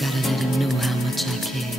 gotta let him know how much I care.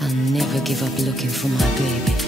I'll never give up looking for my baby.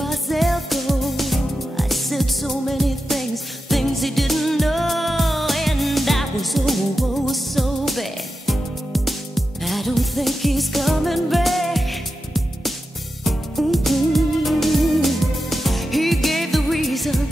I said so many things, things he didn't know, and I was oh, oh so bad. I don't think he's coming back. Mm-mm. He gave the reason,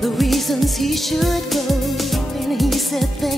the reasons he should go, and he said things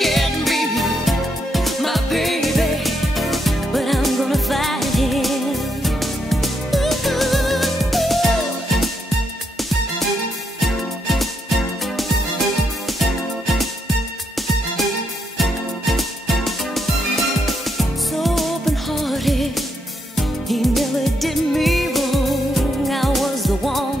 did me wrong. I was the one,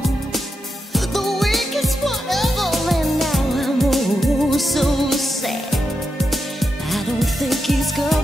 the weakest and now I'm oh so sad. I don't think he's gone.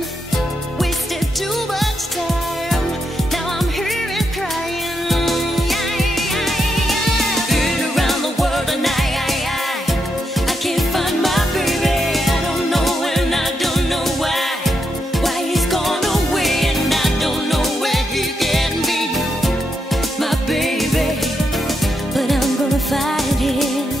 what if I did?